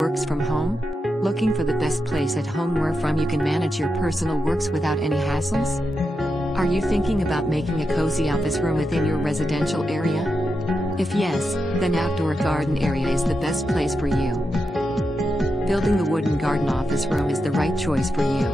Works from home? Looking for the best place at home where from you can manage your personal works without any hassles? Are you thinking about making a cozy office room within your residential area? If yes, then outdoor garden area is the best place for you. Building the wooden garden office room is the right choice for you.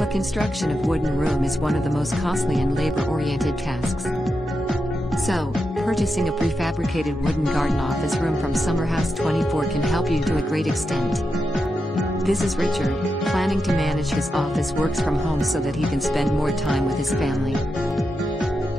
The construction of wooden room is one of the most costly and labor-oriented tasks. So, purchasing a prefabricated wooden garden office room from Summerhouse 24 can help you to a great extent. This is Richard, planning to manage his office works from home so that he can spend more time with his family.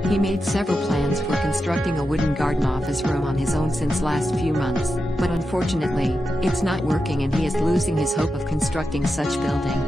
He made several plans for constructing a wooden garden office room on his own since last few months, but unfortunately, it's not working and he is losing his hope of constructing such building.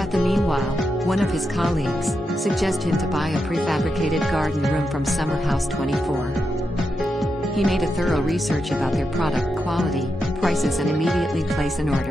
At the meanwhile, one of his colleagues, suggested him to buy a prefabricated garden room from Summerhouse 24. He made a thorough research about their product quality, prices and immediately place an order.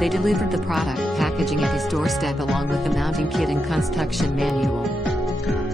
They delivered the product packaging at his doorstep along with the mounting kit and construction manual.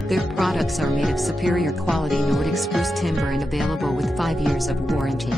Their products are made of superior quality Nordic spruce timber and available with 5 years of warranty.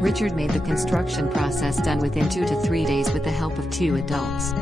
Richard made the construction process done within 2 to 3 days with the help of two adults.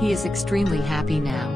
He is extremely happy now.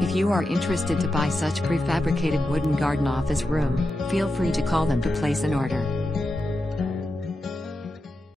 If you are interested to buy such prefabricated wooden garden office room, feel free to call them to place an order.